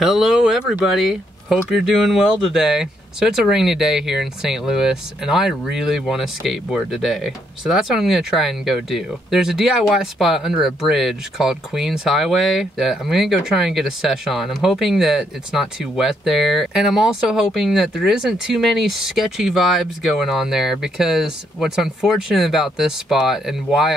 Hello everybody! Hope you're doing well today. So it's a rainy day here in St. Louis and I really want to skateboard today. So that's what I'm going to try and go do. There's a DIY spot under a bridge called Queens Highway that I'm going to go try and get a sesh on. I'm hoping that it's not too wet there and I'm also hoping that there isn't too many sketchy vibes going on there because what's unfortunate about this spot and why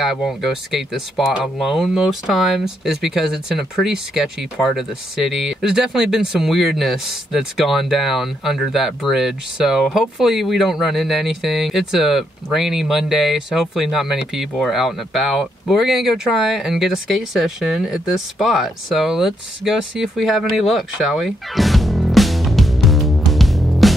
I won't go skate this spot alone most times is because it's in a pretty sketchy part of the city. There's definitely been some weirdness that's gone down under that bridge bridge. So hopefully we don't run into anything. It's a rainy Monday, so hopefully not many people are out and about. But we're gonna go try and get a skate session at this spot. So let's go see if we have any luck, shall we?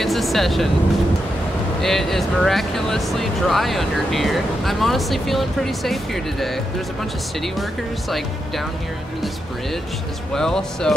It's a session. It is miraculously dry under here. I'm honestly feeling pretty safe here today. There's a bunch of city workers like down here under this bridge as well, so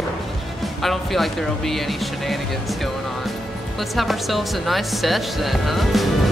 I don't feel like there'll be any shenanigans going on. Let's have ourselves a nice sesh then, huh?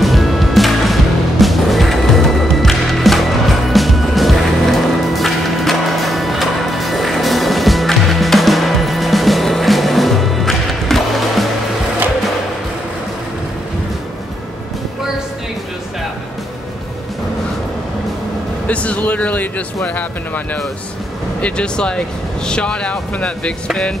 This is literally just what happened to my nose. It just like shot out from that big spin,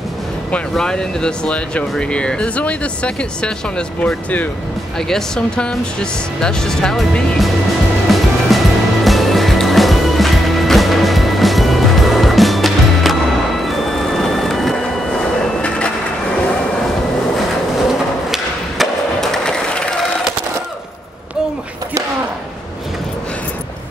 went right into this ledge over here. This is only the second sesh on this board too. I guess sometimes just, that's just how it be.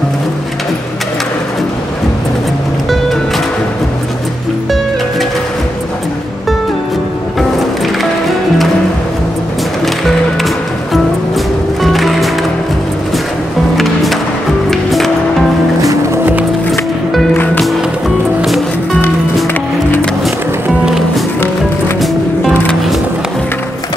See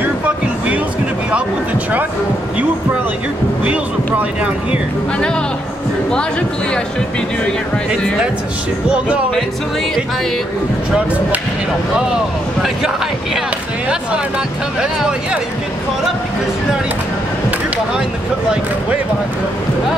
Your fucking wheel's gonna be up with the truck. You were probably, your wheels were probably down here. I know. Logically, I should be doing it right It's, there. that's a shit. Well, no. mentally, it- I. Trucks, you. Oh my god, yeah. That's why I'm not coming That's out. why, yeah, you're getting caught up because you're not even, you're behind the, like, way behind the.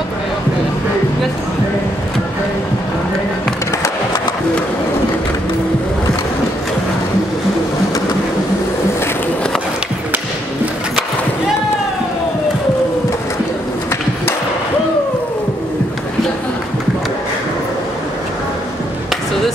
Okay, okay. This-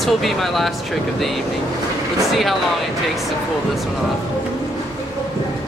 this will be my last trick of the evening. Let's see how long it takes to pull this one off.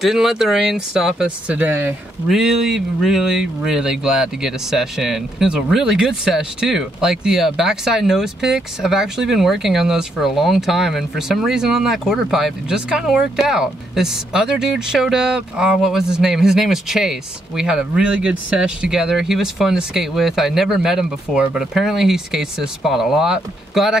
Didn't let the rain stop us today. Really, really, really glad to get a session. It was a really good sesh too. Like the uh, backside nose picks, I've actually been working on those for a long time and for some reason on that quarter pipe, it just kind of worked out. This other dude showed up, uh, what was his name? His name was Chase. We had a really good sesh together. He was fun to skate with. I never met him before, but apparently he skates this spot a lot. Glad I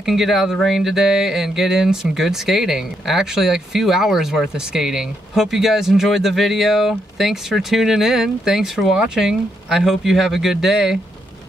can get out of the rain today and get in some good skating. Actually like a few hours worth of skating. Hope you guys enjoyed the video. Thanks for tuning in. Thanks for watching. I hope you have a good day.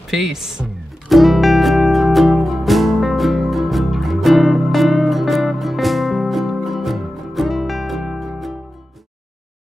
Peace.